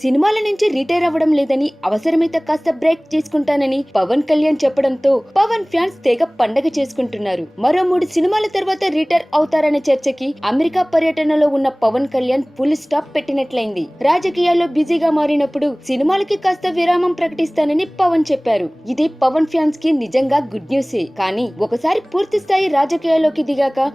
సినిమాల నుంచి రిటైర్ అవ్వడం లేదని అవసరమైతే కాస్త బ్రేక్ తీసుకుంటానని పవన్ కళ్యాణ్ చెప్పడంతో పవన్ ఫ్యాన్స్ తెగ పండగ చేసుకుంటున్నారు. మరో మూడు సినిమాల తర్వాత రిటైర్ అవుతారనే చర్చకి అమెరికా పర్యటనలో ఉన్న పవన్ కళ్యాణ్ ఫుల్ స్టాప్ పెట్టినట్లయింది. రాజకీయాల్లో బిజీగా మారినప్పుడు సినిమాలకి కాస్త విరామం ప్రకటిస్తానని పవన్ చెప్పారు. ఇది పవన్ ఫ్యాన్స్కి నిజంగా గుడ్ న్యూసే. కానీ ఒకసారి పూర్తి స్థాయి రాజకీయాల్లోకి దిగాక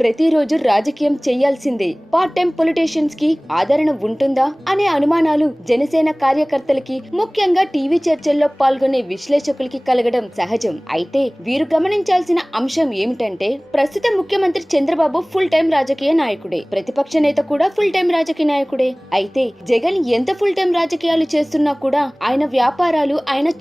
ప్రతిరోజు రాజకీయం చేయాల్సిందే. పార్ట్ టైం పొలిటీషియన్స్కి ఆదరణ ఉంటుందా అనే అనుమానాలు జనసేన కార్యకర్తలకి ముఖ్యంగా టీవీ చర్చల్లో పాల్గొనే విశ్లేషకులకి కలగడం సహజం. అయితే వీరు గమనించాల్సిన అంశం ఏమిటంటే ప్రస్తుత ముఖ్యమంత్రి చంద్రబాబు ఫుల్ టైం రాజకీయ నాయకుడే. ప్రతిపక్ష నేత కూడా ఫుల్ టైం రాజకీయ నాయకుడే. అయితే జగన్ ఎంత ఫుల్ టైం రాజకీయాలు చేస్తున్నా కూడా ఆయన వ్యాపారాలు ఆయన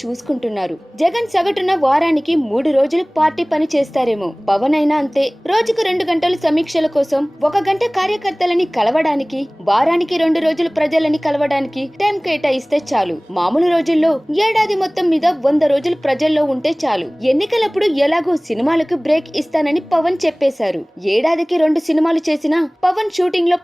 చూసుకుంటున్నారు. జగన్ సగటున వారానికి మూడు రోజులు పార్టీ పని చేస్తారేమో. పవన్ అయినా అంతే. రోజుకు రెండు గంటలు సమీక్షల కోసం ఒక గంట కార్యకర్తలని కలవడానికి వారానికి రెండు రోజులు ప్రజలని కలవడానికి టైం కేటాయిస్తే చాలు. మామూలు రోజుల్లో ఏడాది మొత్తం మీద వంద రోజులు ప్రజల్లో ఉంటే చాలు. ఎన్నికలప్పుడు ఎలాగో సినిమాలకు బ్రేక్ ఇస్తానని పవన్ చెప్పేశారు. ఏడాదికి రెండు సినిమాలు చేసినా పవన్ షూటింగ్లో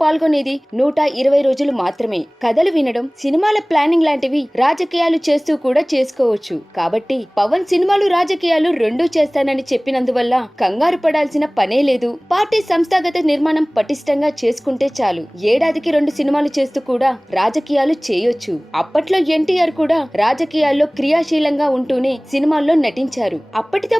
పాల్గొనేది నూట ఇరవై రోజులు మాత్రమే. కథలు వినడం సినిమాల ప్లానింగ్ లాంటివి రాజకీయాలు చేస్తూ కూడా చేసుకోవచ్చు. కాబట్టి పవన్ సినిమాలు రాజకీయాలు రెండూ చేస్తానని చెప్పినందువల్ల కంగారు పడాల్సిన పనే లేదు. పార్టీ సంస్థాగత నిర్మాణం పటిష్టంగా చేసుకుంటే చాలు. ఏడాదికి రెండు సినిమాలు చేస్తూ కూడా రాజకీయాలు చేయొచ్చు. అప్పట్లో ఎన్టీఆర్ కూడా రాజకీయాల్లో క్రియాశీలంగా ఉంటూనే సినిమాల్లో నటించారు. అప్పటితో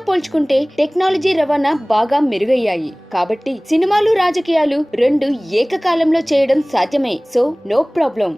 పోల్చుకుంటే టెక్నాలజీ రవాణా బాగా మెరుగయ్యాయి. కాబట్టి సినిమాలు రాజకీయాలు రెండు ఏకకాలంలో చేయడం సాధ్యమే. So no problem.